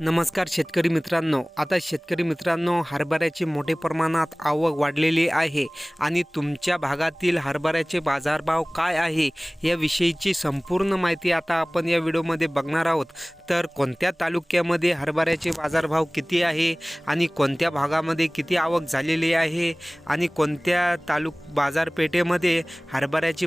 नमस्कार शेतकरी मित्रांनो. आता शेतकरी मित्रांनो हरभऱ्याची मोठ्या प्रमाणात आवक वाढलेली आहे आणि तुमच्या भागातील हरभऱ्याचे बाजारभाव काय आहे याविषयीची संपूर्ण माहिती आता आपण या व्हिडिओमध्ये बघणार आहोत. तर कोणत्या तालुक्यामध्ये हरभऱ्याचे बाजारभाव किती आहे आणि कोणत्या भागामध्ये किती आवक झालेली आहे आणि कोणत्या तालुक बाजारपेठेमध्ये हरभऱ्याचे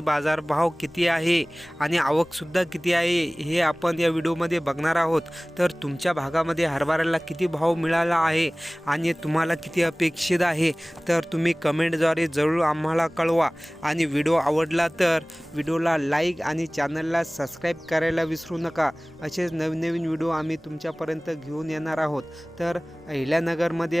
बाजारभाव किती आहे आणि आवकसुद्धा किती आहे हे आपण या व्हिडिओमध्ये बघणार आहोत. तर तुमच्या भागामध्ये हरभऱ्याला किती भाव मिळाला आहे आणि तुम्हाला किती अपेक्षित आहे तर तुम्ही कमेंटद्वारे जरूर आम्हाला कळवा. आणि व्हिडिओ आवडला तर व्हिडिओला लाईक आणि चॅनलला सबस्क्राईब करायला विसरू नका. असेच नवीन नवीन व्हिडिओ आम्ही तुमच्यापर्यंत घेऊन येणार आहोत. तर अहिल्यानगरमध्ये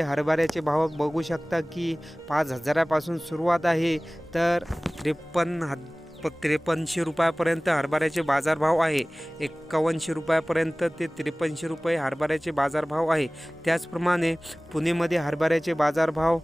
हरभऱ्याचे भाव बघू शकता की पाच हजारापासून सुरुवात आहे. तर त्रेपन्न हजार त्रेपन्नशे रुपयापर्यंत हरभऱ्याचे बाजारभाव आहे. एक्कावन्नशे रुपयापर्यंत ते त्रेपन्नशे रुपये हरभऱ्याचे बाजारभाव आहे. त्याचप्रमाणे पुणेमध्ये हरभऱ्याचे बाजारभाव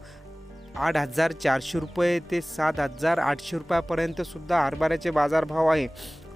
आठ हजार चारशे रुपये ते सात हजार आठशे रुपयापर्यंतसुद्धा हरभऱ्याचे बाजारभाव आहे.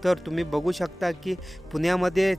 तर तुम्ही बघू शकता की पुण्यामध्ये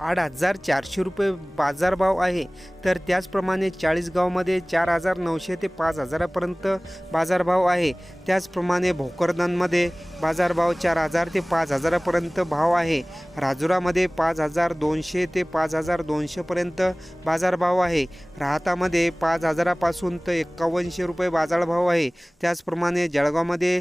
आठ हजार चारशे रुपये बाजारभाव आहे. तर त्याचप्रमाणे चाळीसगावमध्ये चार हजार नऊशे ते पाच हजारापर्यंत बाजारभाव आहे. त्याचप्रमाणे भोकरदनमध्ये बाजारभाव चार हजार ते पाच हजारापर्यंत भाव आहे. राजुरामध्ये पाच हजार दोनशे ते पाच हजार दोनशेपर्यंत बाजारभाव आहे. राहतामध्ये पाच हजारापासून तर एक्कावन्नशे रुपये बाजारभाव आहे. त्याचप्रमाणे जळगावमध्ये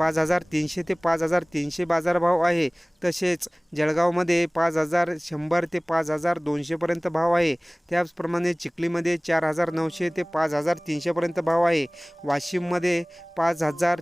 पाच हजार तीनशे ते पाच हजार तीनशे बाजारभाव आहे. तसेच जळगावमध्ये पाच हजार शंभर ते पाच हजार दोनशेपर्यंत भाव आहे. त्याचप्रमाणे चिखलीमध्ये चार हजार नऊशे ते पाच हजार तीनशेपर्यंत भाव आहे. वाशिममध्ये पाच हजार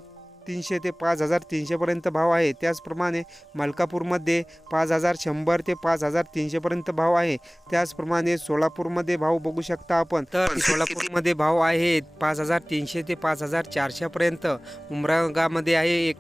तीनशे ते पाच हजार तीनशेपर्यंत भाव आहे. त्याचप्रमाणे मलकापूरमध्ये पाच हजार शंभर ते पाच हजार तीनशेपर्यंत भाव आहे. त्याचप्रमाणे सोलापूरमध्ये भाव बघू शकता आपण. तर सोलापूरमध्ये भाव आहे पाच हजार तीनशे ते पाच हजार चारशेपर्यंत. उमरागामध्ये आहे एक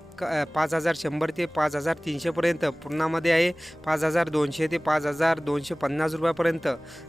पाच हजार शंभर ते पाच हजार तीनशेपर्यंत पूर्णामध्ये आहे पाच हजार दोनशे ते पाच हजार दोनशे पन्नास रुपयापर्यंत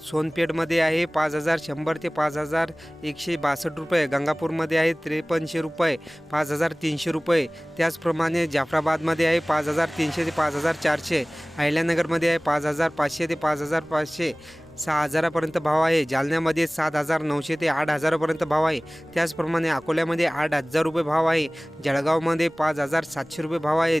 सोनपेठमध्ये आहे पाच हजार शंभर ते पाच हजार एकशे बासष्ट रुपये गंगापूरमध्ये आहे त्रेपन्नशे रुपये पाच हजार तीनशे रुपये त्याचप्रमाणे जाफराबादमध्ये आहे पाच हजार तीनशे ते पाच हजार चारशे अहिल्यानगरमध्ये आहे पाच हजार पाचशे ते पाच हजार पाचशे सहा हजारापर्यंत भाव आहे. जालन्यामध्ये सात हजार नऊशे ते आठ हजारापर्यंत भाव आहे. त्याचप्रमाणे अकोल्यामध्ये आठ हजार रुपये भाव आहे. जळगावमध्ये पाच हजार सातशे रुपये भाव आहे.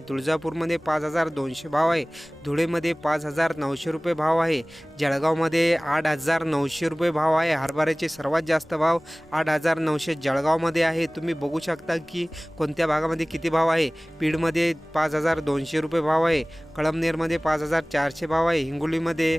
तुळजापूरमध्ये पाच हजार दोनशे भाव आहे. धुळेमध्ये पाच हजार नऊशे रुपये भाव आहे. जळगावमध्ये आठ हजार नऊशे रुपये भाव आहे. हरभऱ्याचे सर्वात जास्त भाव आठ हजार नऊशे जळगावमध्ये आहे. तुम्ही बघू शकता की कोणत्या भागामध्ये किती भाव आहे? बीडमध्ये पाच हजार दोनशे रुपये भाव आहे. कळमनेरमध्ये पाच हजार चारशे भाव आहे. हिंगोलीमध्ये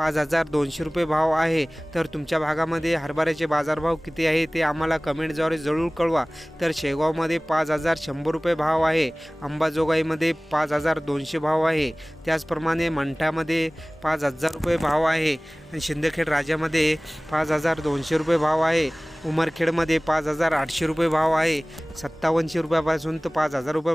पाच हजार दोनशे रुपये भाव आहे. तर तुमच्या भागामध्ये हरभऱ्याचे बाजारभाव किती आहे ते आम्हाला कमेंटद्वारे जरूर कळवा. तर शेगावमध्ये पाच हजार शंभर रुपये भाव आहे. अंबाजोगाईमध्ये पाच हजार दोनशे भाव आहे. त्याचप्रमाणे मंठ्यामध्ये पाच हजार रुपये भाव आहे. आणि शिंदखेड राजामध्ये पाच हजार दोनशे रुपये भाव आहे. उमरखेडमध्ये पाच हजार आठशे रुपये भाव आहे. सत्तावन्नशे रुपयापासून तर पाच हजार रुपये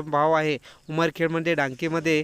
भाव आहे. उमरखेडमध्ये डांकीमध्ये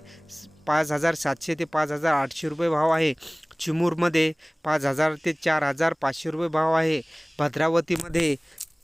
पाच हजार सातशे ते पाच हजार आठशे रुपये भाव आहे. चिमूरमध्ये पाच हजार ते चार हजार पाचशे रुपये भाव आहे. भद्रावतीमध्ये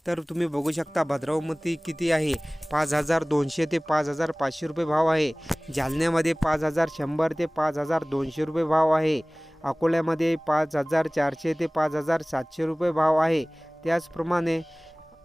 तर तुम्ही बघू शकता भद्रावती किती आहे. पाच हजार दोनशे ते पाच हजार पाचशे रुपये भाव आहे. जालन्यामध्ये पाच हजार शंभर ते पाच हजार दोनशे रुपये भाव आहे. अकोल्यामध्ये पाच हजार चारशे ते पाच हजार सातशे रुपये भाव आहे. त्याचप्रमाणे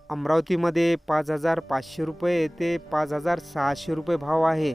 अमरावतीमध्ये पाच हजार पाचशे रुपये ते पाच हजार सहाशे रुपये भाव आहे.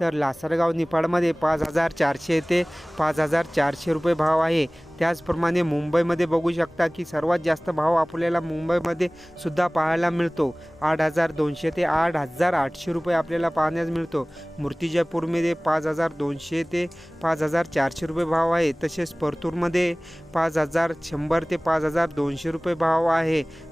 तर लासरगाव निफाडमध्ये पाच हजार चारशे ते पाच हजार चारशे रुपये भाव आहे. त्याचप्रमाणे मुंबईमध्ये बघू शकता की सर्वात जास्त भाव आपल्याला मुंबईमध्ये सुद्धा पाहायला मिळतो. आठ हजार दोनशे ते आठ हजार आठशे रुपये आपल्याला पाहण्यास मिळतो. मूर्तिजापूरमध्ये पाच हजार दोनशे ते पाच हजार चारशे रुपये भाव आहे. तसेच परतूरमध्ये पाच हजार शंभर ते पाच हजार दोनशे रुपये भाव आहे.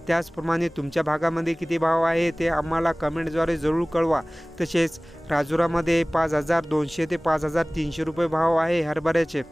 त्याचप्रमाणे तुमच्या भागामध्ये किती भाव आहे ते आम्हाला कमेंटद्वारे जरूर कळवा. तसेच राजुरामध्ये पाच हजार दोनशे ते पाच हजार तीनशे रुपये भाव आहे हरभऱ्याचे.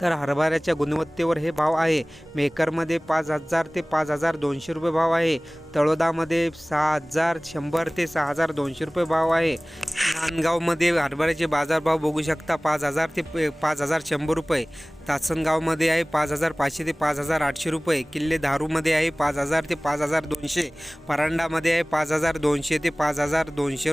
तर हरभऱ्याच्या गुणवत्तेवर हे भाव आहे. मेकरमध्ये पाच हजार ते पाच हजार दोनशे रुपये भाव आहे. तळोदामध्ये सहा हजार शंभर ते सहा हजार दोनशे रुपये भाव आहे. नांदगावमध्ये हरभऱ्याचे बाजारभाव बघू शकता पाच हजार ते पाच हजार शंभर रुपये. तासनगावमध्ये आहे पाच हजार पाचशे ते पाच हजार आठशे रुपये किल्ले धारूमध्ये आहे पाच हजार ते पाच हजार दोनशे परांडामध्ये आहे पाच हजार दोनशे ते पाच हजार दोनशे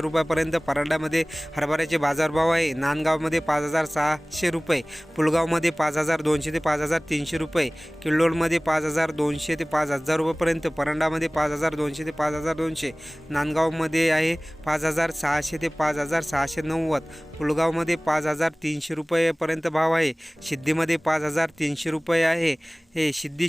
रुपयापर्यंत परांडामध्ये हरभऱ्याचे बाजारभाव आहे नांदगावमध्ये पाच हजार सहाशे रुपये पुलगावमध्ये पाच हजार दोनशे ते पाच हजार तीनशे रुपये किल्लोळमध्ये पाच हजार दोनशे ते पाच हजार रुपयेपर्यंत परांडामध्ये पाच हजार दोनशे ते पाच हजार दोनशे नांदगावमध्ये आहे पाच हजार सहाशे ते पाच हजार सहाशे नव्वद पुलगावमध्ये पाच हजार तीनशे रुपयेपर्यंत भाव आहे सिद्धीमध्ये पाच हजार तीनशे रुपये आहे. हे सिद्धी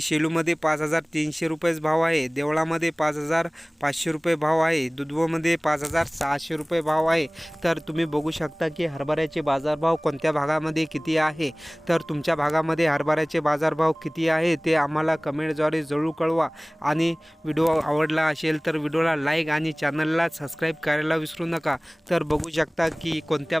शेलूमध्ये पाच हजार तीनशे रुपयेच भाव आहे. देवळामध्ये पाच हजार पाचशे रुपये भाव आहे. दुधवमध्ये पाच हजार सहाशे रुपये भाव आहे. तर तुम्ही बघू शकता की हरभऱ्याचे बाजारभाव कोणत्या भागामध्ये किती आहे? तर तुमच्या भागामध्ये हरभऱ्याचे बाजारभाव किती आहे ते आम्हाला कमेंटद्वारे जरूर कळवा. आणि व्हिडिओ आवडला असेल तर व्हिडिओला लाईक आणि चॅनलला सबस्क्राईब करायला विसरू नका. तर बघू शकता की कोणत्या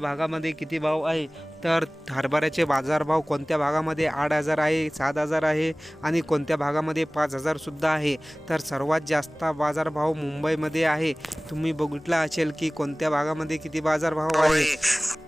भागामध्ये किती भाव आहे? तर हरभऱ्याचे बाजारभाव कोणत्या भागामध्ये आठ हजार आहे सात हजार आहे आणि कोणत्या भागामध्ये पाच हजारसुद्धा आहे तर सर्वात जास्त बाजारभाव मुंबईमध्ये आहे. तुम्ही बघितला असेल की कोणत्या भागामध्ये किती बाजारभाव आहे?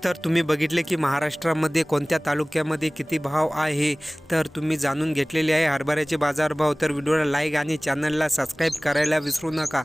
तर तुम्ही बघितले की महाराष्ट्रामध्ये कोणत्या तालुक्यामध्ये किती भाव आहे? तर तुम्ही जाणून घेतलेले आहे हरभऱ्याचे बाजारभाव तर व्हिडिओला लाईक आणि चॅनलला सबस्क्राईब करायला विसरू नका.